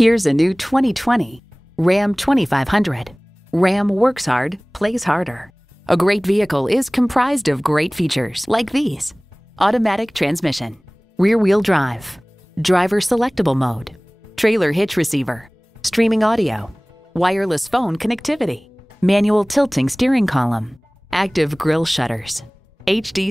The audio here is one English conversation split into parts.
Here's a new 2020 Ram 2500. Ram works hard, plays harder. A great vehicle is comprised of great features like these automatic transmission, rear wheel drive, driver selectable mode, trailer hitch receiver, streaming audio, wireless phone connectivity, manual tilting steering column, active grille shutters, HD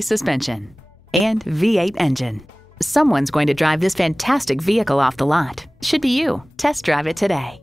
suspension, and V8 engine. Someone's going to drive this fantastic vehicle off the lot. Should be you. Test drive it today.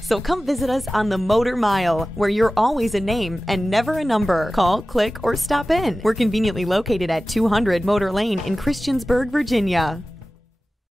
So come visit us on the Motor Mile, where you're always a name and never a number. Call, click, or stop in. We're conveniently located at 200 Motor Lane in Christiansburg, Virginia.